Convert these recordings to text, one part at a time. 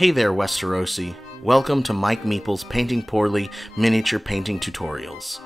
Hey there, Westerosi. Welcome to Mike Meeple's Painting Poorly Miniature Painting Tutorials.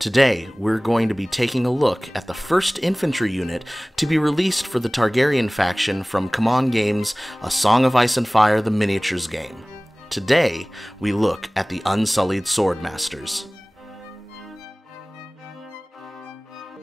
Today, we're going to be taking a look at the first infantry unit to be released for the Targaryen faction from CMON Games' A Song of Ice and Fire The Miniatures game. Today, we look at the Unsullied Swordmasters.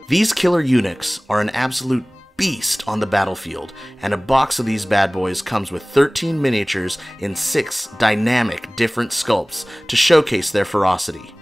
These killer eunuchs are an absolute beast on the battlefield, and a box of these bad boys comes with 13 miniatures in 6 dynamic different sculpts to showcase their ferocity.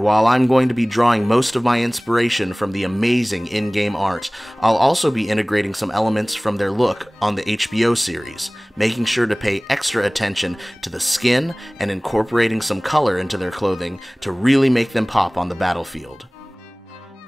While I'm going to be drawing most of my inspiration from the amazing in-game art, I'll also be integrating some elements from their look on the HBO series, making sure to pay extra attention to the skin and incorporating some color into their clothing to really make them pop on the battlefield.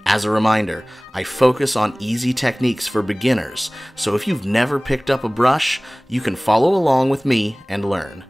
As a reminder, I focus on easy techniques for beginners, so if you've never picked up a brush, you can follow along with me and learn.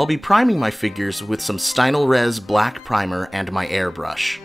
I'll be priming my figures with some Stynylrez black primer and my airbrush.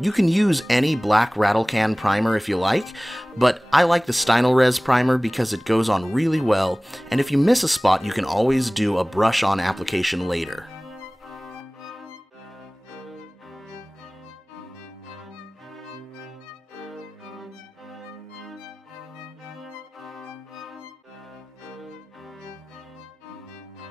You can use any black Rattlecan primer if you like, but I like the Stynylrez primer because it goes on really well, and if you miss a spot you can always do a brush-on application later.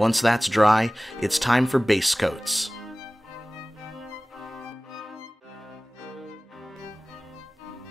Once that's dry, it's time for base coats.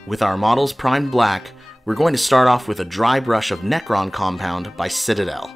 With our models primed black, we're going to start off with a dry brush of Necron Compound by Citadel.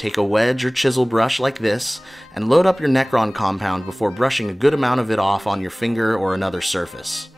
Take a wedge or chisel brush like this, and load up your Necron compound before brushing a good amount of it off on your finger or another surface.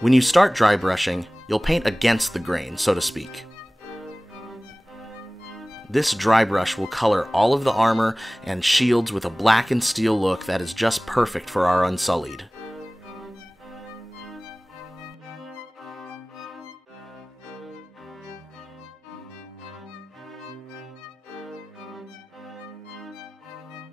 When you start dry brushing, you'll paint against the grain, so to speak. This dry brush will color all of the armor and shields with a black and steel look that is just perfect for our Unsullied.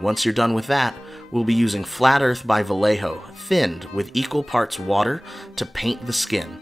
Once you're done with that, we'll be using Flat Earth by Vallejo, thinned with equal parts water, to paint the skin.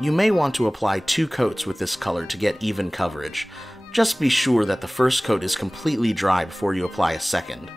You may want to apply two coats with this color to get even coverage. Just be sure that the first coat is completely dry before you apply a second.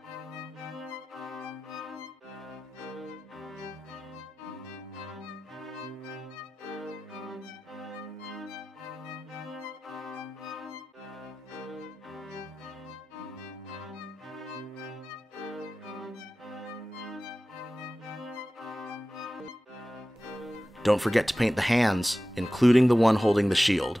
Don't forget to paint the hands, including the one holding the shield.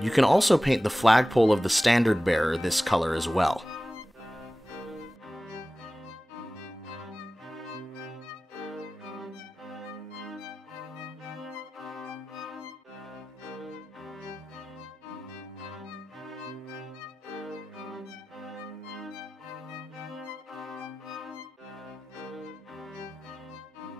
You can also paint the flagpole of the standard bearer this color as well.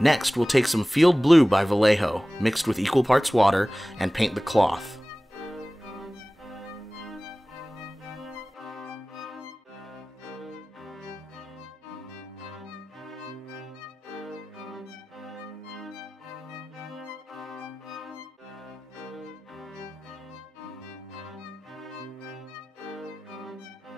Next, we'll take some Field Blue by Vallejo, mixed with equal parts water, and paint the cloth.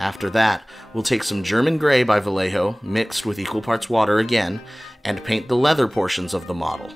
After that, we'll take some German Grey by Vallejo, mixed with equal parts water again, and paint the leather portions of the model.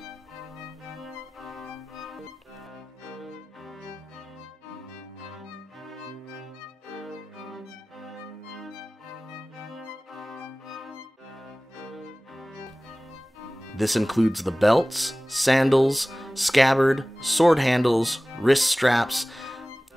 This includes the belts, sandals, scabbard, sword handles, wrist straps,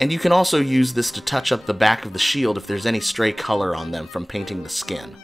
and you can also use this to touch up the back of the shield if there's any stray color on them from painting the skin.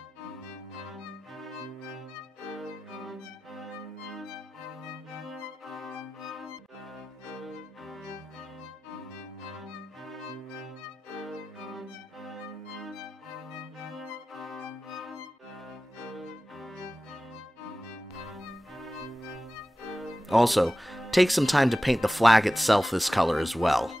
Also, take some time to paint the flag itself this color as well.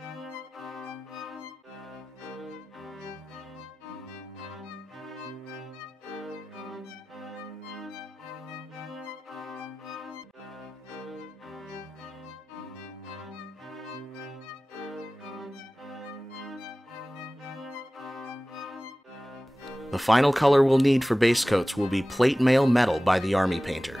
The final color we'll need for base coats will be Plate Mail Metal by the Army Painter.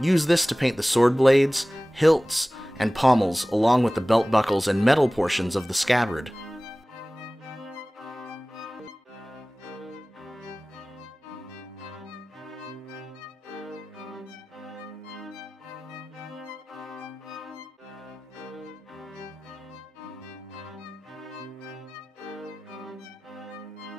Use this to paint the sword blades, hilts, and pommels along with the belt buckles and metal portions of the scabbard.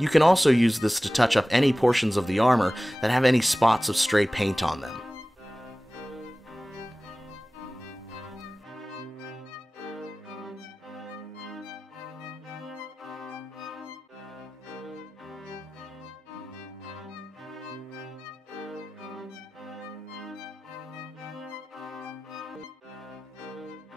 You can also use this to touch up any portions of the armor that have any spots of stray paint on them.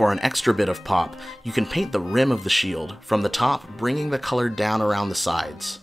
For an extra bit of pop, you can paint the rim of the shield, from the top bringing the color down around the sides.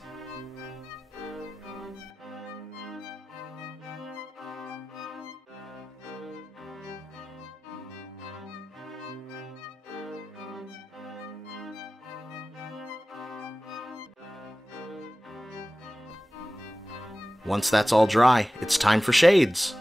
Once that's all dry, it's time for shades.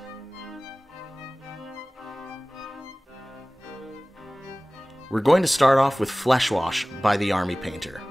We're going to start off with Flesh Wash by the Army Painter.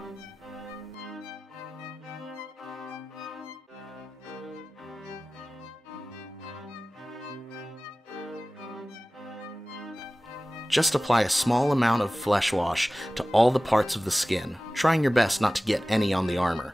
Just apply a small amount of flesh wash to all the parts of the skin, trying your best not to get any on the armor.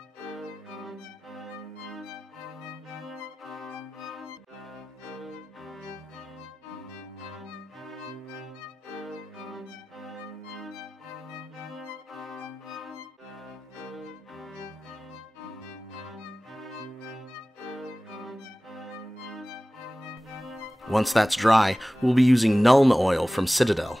Once that's dry, we'll be using Nuln Oil from Citadel.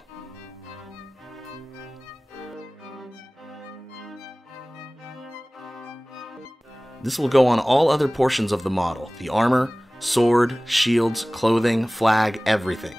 This will go on all other portions of the model, the armor, sword, shields, clothing, flag, everything.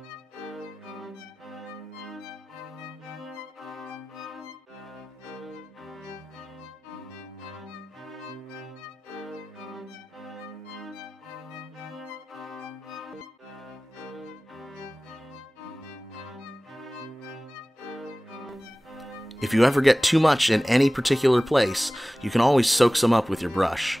If you ever get too much in any particular place, you can always soak some up with your brush.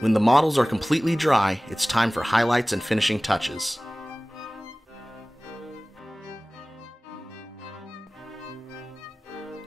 When the models are completely dry, it's time for highlights and finishing touches.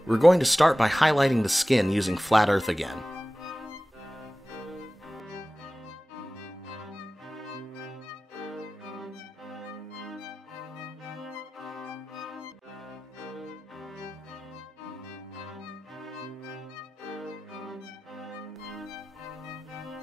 We're going to start by highlighting the skin using Flat Earth again.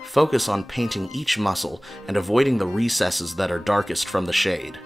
Focus on painting each muscle and avoiding the recesses that are darkest from the shade.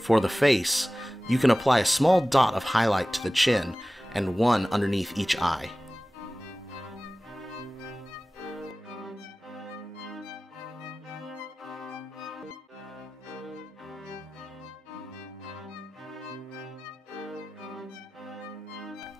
For the face, you can apply a small dot of highlight to the chin and one underneath each eye.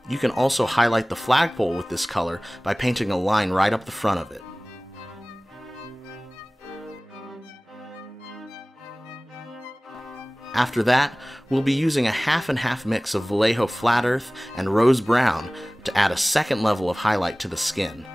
You can also highlight the flagpole with this color by painting a line right up the front of it. After that, we'll be using a half and half mix of Vallejo Flat Earth and Rose Brown to add a second level of highlight to the skin.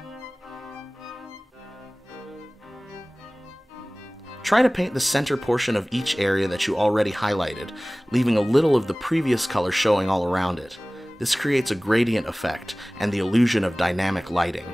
Try to paint the center portion of each area that you already highlighted, leaving a little of the previous color showing all around it. This creates a gradient effect and the illusion of dynamic lighting.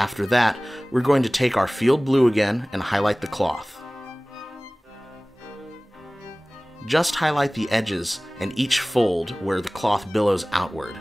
After that, we're going to take our field blue again and highlight the cloth. Just highlight the edges and each fold where the cloth billows outward.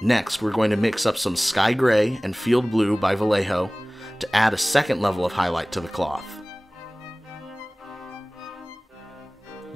Next, we're going to mix up some Sky Gray and Field Blue by Vallejo to add a second level of highlight to the cloth.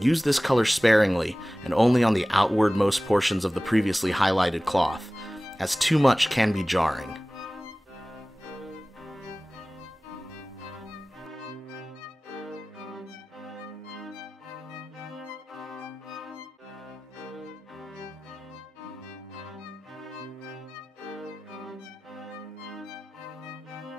Use this color sparingly and only on the outwardmost portions of the previously highlighted cloth, as too much can be jarring.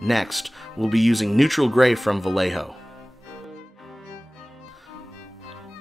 Next, we'll be using neutral gray from Vallejo.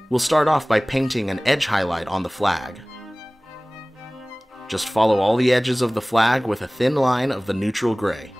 We'll start off by painting an edge highlight on the flag. Just follow all the edges of the flag with a thin line of the neutral gray.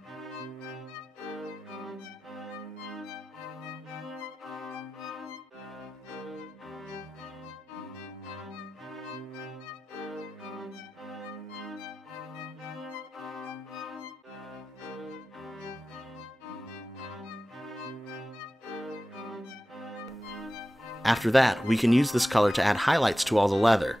After that, we can use this color to add highlights to all the leather.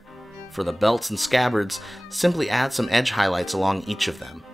For the belts and scabbards, simply add some edge highlights along each of them.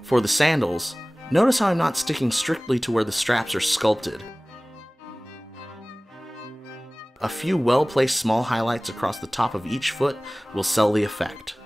For the sandals, notice how I'm not sticking strictly to where the straps are sculpted. A few well-placed small highlights across the top of each foot will sell the effect.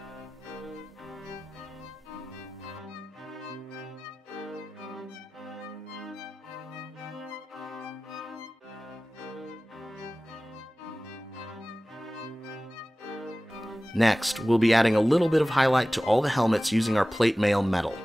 Next, we'll be adding a little bit of highlight to all the helmets using our plate mail metal.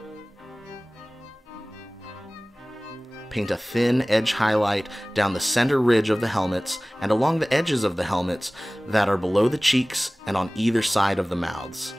Paint a thin edge highlight down the center ridge of the helmets and along the edges of the helmets that are below the cheeks and on either side of the mouths.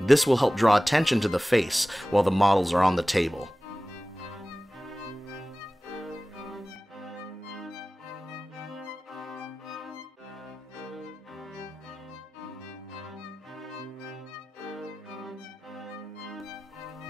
This will help draw attention to the face while the models are on the table.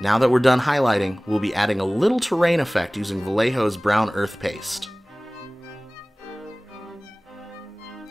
Now that we're done highlighting, we'll be adding a little terrain effect using Vallejo's brown earth paste.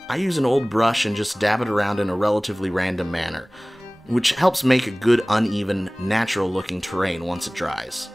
I use an old brush and just dab it around in a relatively random manner, which helps make a good uneven, natural looking terrain once it dries.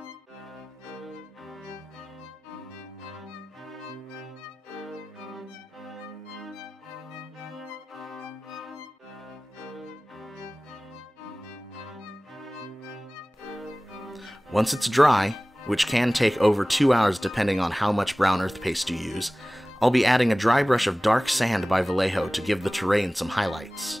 Once it's dry, which can take over two hours depending on how much brown earth paste you use, I'll be adding a dry brush of dark sand by Vallejo to give the terrain some highlights.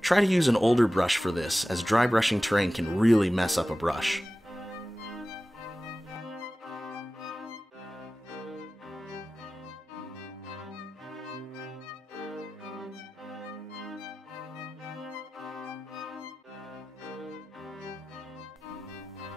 Try to use an older brush for this, as dry brushing terrain can really mess up a brush.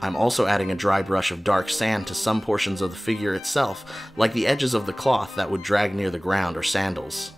I'm also adding a dry brush of dark sand to some portions of the figure itself, like the edges of the cloth that would drag near the ground or sandals.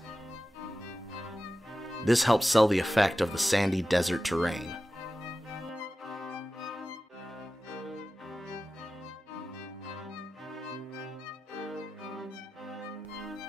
This helps sell the effect of the sandy desert terrain.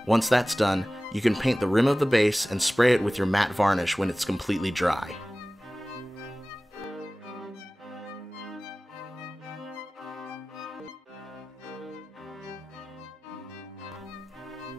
Once that's done, you can paint the rim of the base and spray it with your matte varnish when it's completely dry.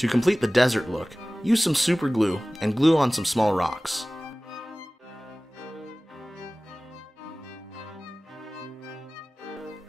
To complete the desert look, use some super glue and glue on some small rocks.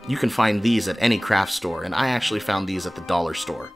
You can find these at any craft store, and I actually found these at the dollar store.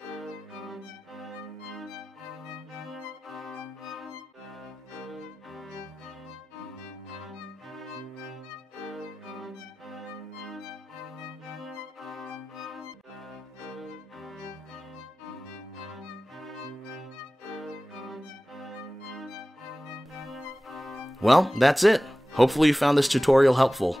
Well, that's it. Hopefully you found this tutorial helpful.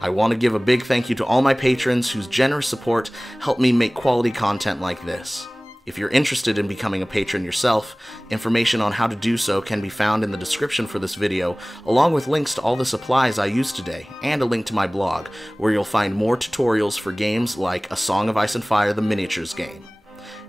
I want to give a big thank you to all my patrons whose generous support helped me make quality content like this. If you're interested in becoming a patron yourself, information on how to do so can be found in the description for this video, along with links to all the supplies I used today, and a link to my blog, where you'll find more tutorials for games like A Song of Ice and Fire the Miniatures game.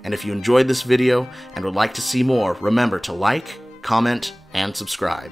And if you enjoyed this video and would like to see more, remember to like, comment, and subscribe.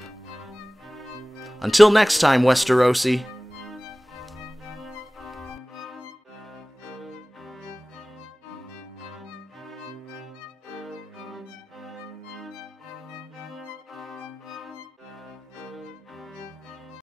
Until next time, Westerosi,